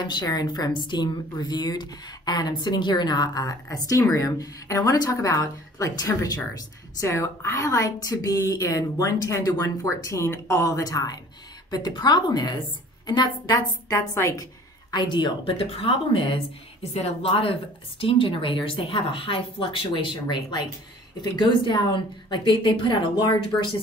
I'm Sharon from Steam Reviewed, and I'm sitting here in a, a, a, steam room, and I want to talk about like temperatures. So I like to be in 110 to 114 all the time, but the problem is, and that's that's that's like ideal. But the problem is, is that a lot of steam generators they have a high fluctuation rate, like if it goes down, like they, they put out a large burst of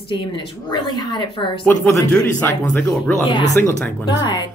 steam and it's really hot at first. Well, well the duty cycle ones, they go up real hot. Yeah, the single tank ones. But,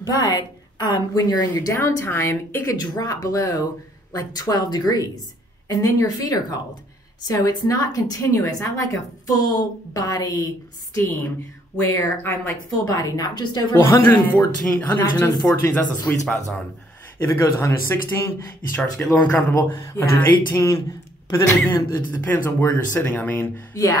but um, when you're in your downtime, it could drop below like 12 degrees and then your feet are cold. So it's not continuous. I like a full body steam where I'm like full body, not just over. Well, 114, 110, 114, that's the sweet spot zone. If it goes 116, you start to get a little uncomfortable. Yeah. 118, but then again, it depends on where you're sitting. I mean, yeah.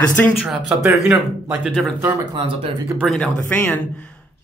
the steam traps up there, you know, like the different thermoclines up there. If you could bring it down with a fan,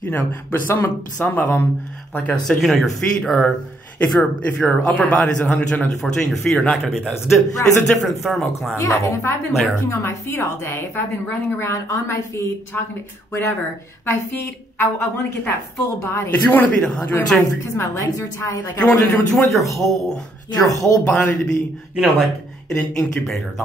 you know, but some some of them, like I said, you know, your feet are if your if your upper yeah. body is at 110, 114, your feet are not going to be that. It's a, di- right. it's a different thermocline yeah, level. and if I've been layer. working on my feet all day, if I've been running around on my feet, talking to whatever, my feet, I, I want to get that full body. If you want to be at 110, because my, my, legs are tight, like you I want to, do, you want your whole yeah. your whole body to be, you know, like in an incubator, the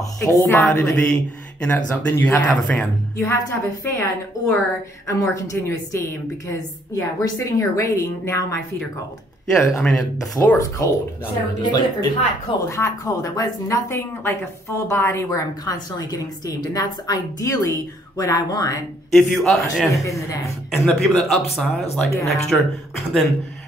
whole exactly. body to be in that zone, then you have yeah. to have a fan. You have to have a fan or a more continuous steam because, yeah, we're sitting here waiting. Now my feet are cold. Yeah, I mean, it, the floor is cold. So it like, went from it, hot, cold, hot, cold. It was nothing like a full body where I'm constantly getting steamed. And that's ideally what I want. If you, uh, and, in the day. and the people that upsize, like yeah. an extra, then,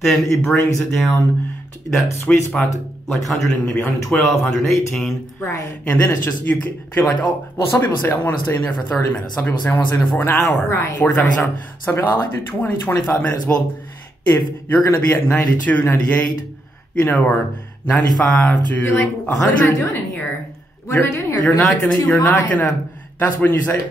then it brings it down that sweet spot like 100 and maybe 112 118 right and then it's just you can, people like oh well some people say i want to stay in there for 30 minutes some people say i want to stay in there for an hour right 45 right. minutes hour. some people i like to do 20 25 minutes well if you're going to be at 92 98 you know or 95 to you're like, 100 what am i doing in here what am i doing here you're not going to you're high. not going to that's when you say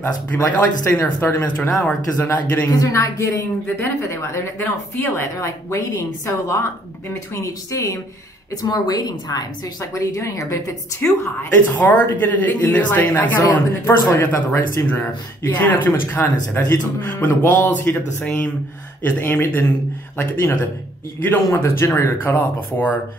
that's people like I like to stay in there for thirty minutes to an hour because they're not getting because they're not getting the benefit they want. They're, they do not feel it. They're like waiting so long in between each steam. It's more waiting time. So you're just like, what are you doing here? But if it's too hot, it's hard to get it in, in stay in that zone. First of all, you have to have the right steam generator. You yeah. can't have too much condensate. That heats mm-hmm. when the walls heat up the same as the ambient. Then like you know the you don't want the generator cut off before.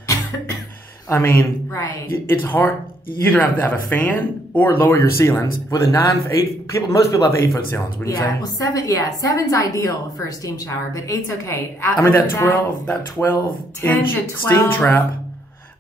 I mean, right? It's hard. You either have to have a fan or lower your ceilings with a nine, eight. People, most people have eight foot ceilings. Would you yeah, say? well, seven. Yeah, seven's ideal for a steam shower, but eight's okay. I mean that twelve, that, that twelve inch 12 steam trap.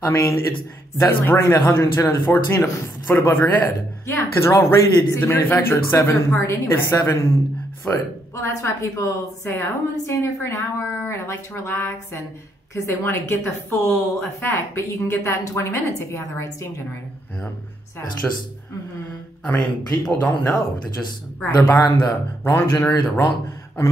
I mean, it's that's ceilings. bringing that 110, 114 a foot above your head. Yeah, because they're all rated. So the manufacturer at seven. Anyway. It's seven foot. Well, that's why people say, i don't want to stay in there for an hour, and I like to relax." And because they want to get the full effect, but you can get that in 20 minutes if you have the right steam generator. Yeah. So it's just, mm-hmm. I mean, people don't know. They just, right. they're buying the wrong generator, the wrong, I mean,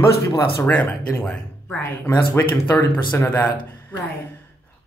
most people have ceramic anyway. Right. I mean, that's wicking 30% of that. Right.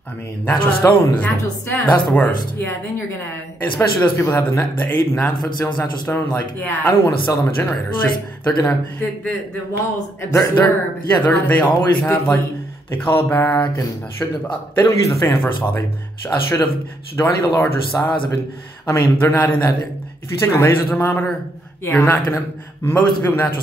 I mean, natural well, stone is natural the, stone. That's the worst. Yeah, then you're gonna. Especially those people that have the the eight and nine foot ceilings natural stone. Like, yeah. I don't want to sell them a generator. It's well, just they're gonna. The the, the walls absorb. They're, they're, yeah, they're, they always have like they call back, and I shouldn't have. Uh, they don't use the fan first of all. They, I should have. do I need a larger size? I've been. I mean, they're not in that. If you take right. a laser thermometer, yeah. you're not gonna. Most people natural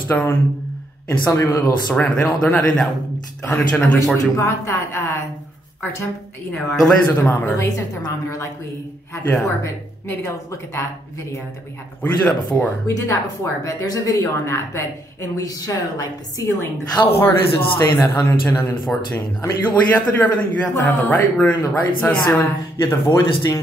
stone, and some people will ceramic. They don't. They're not in that 110, 114. I we bought that. Uh, our temp, you know, our, the laser thermometer. The laser thermometer, like we had before, yeah. but maybe they'll look at that video that we had before. Well, you did that before. We did that before, but there's a video on that. But and we show like the ceiling. The How hard is it to stay in that 110, 114? I mean, you, well, you have to do everything. You have well, to have the right room, the right size yeah. ceiling. You have to avoid the steam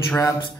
traps.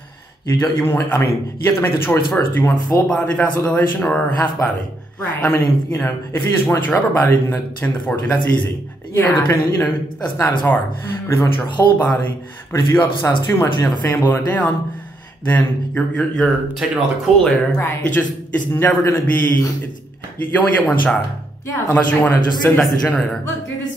You don't. You want. I mean, you have to make the choice first. Do you want full body vasodilation or half body? Right. I mean, you know, if you just want your upper body in the 10 to 14, that's easy. You yeah. know, depending, you know, that's not as hard. Mm-hmm. But if you want your whole body, but if you upsize too much and you have a fan blowing it down, then you're, you're, you're taking all the cool air. Right. It just, it's never going to be, you, you only get one shot. Yeah. Unless you want to just send this, back the generator. Look, through this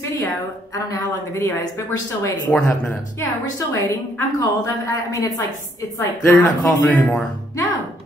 video, I don't know how long the video is, but we're still waiting. Four and a half minutes. Yeah, we're still waiting. I'm cold. I, I mean, it's like, it's like. Yeah, you're not coughing anymore. No.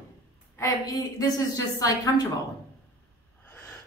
I, this is just like comfortable.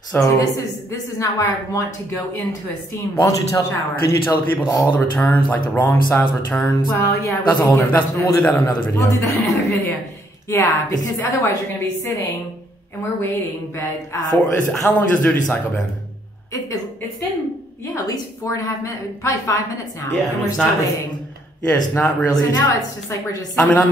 So, so, this is this is not why I want to go into a steam why don't you tell, shower. Can you tell the people all the returns, like the wrong size returns? Well, yeah, that's a whole. Other, that's we'll do that in another video. We'll do that in another video. Yeah, because it's, otherwise you're going to be sitting and we're waiting. But um, for is, how long has duty cycle been? It, it, has been yeah, at least four and a half minutes, probably five minutes now. Yeah, and we're it's still not- waiting. Yeah, it's not really. So now it's just like we're just. I mean. I'm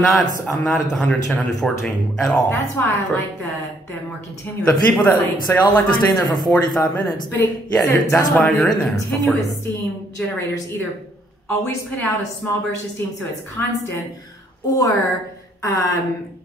not. I'm not at the 110, 114 at all. That's why I For- like the the more continuous. the people that like, say, "I like to stay in there for 45 minutes." But it, yeah, so you're, that's why you're in there. Continuous steam generators either always put out a small burst of steam so it's constant, or um,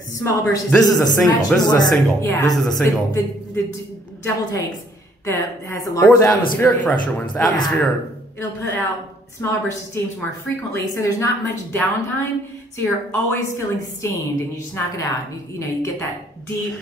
small burst of This is a single. This is a single. Yeah, This is a single. The, the, d- double tanks that has a large Or the atmospheric pressure ones. The Yeah. atmosphere. It'll put out smaller bursts of steams more frequently, so there's not much downtime. So you're always feeling steamed, and you just knock it out. You, you know, you get that deep.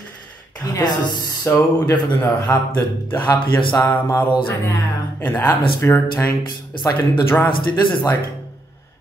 God, you know, this is so different than the high, the, the high psi models and, and the atmospheric tanks. It's like in the dry. This is like.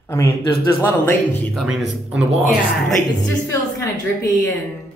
I mean, there's there's a lot of latent heat. I mean, it's on the walls. yeah, it's latent it just feels kind of drippy and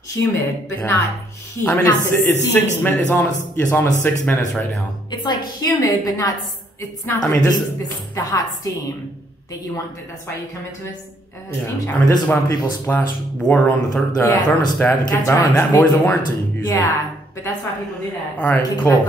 humid, but Yeah. not heat. I mean, it's it's six minutes. It's almost it's almost six minutes right now. It's like humid, but not. It's not. I mean, this is- this, the hot steam that you want. that- That's why you come into a, steam Yeah. shower. I mean, this is why people splash water on the, ther- the Yeah. thermostat and keep going. That voids the warranty usually. Yeah, but that's why people do that. All right, cool.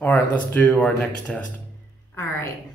All right, let's do our next test. All right.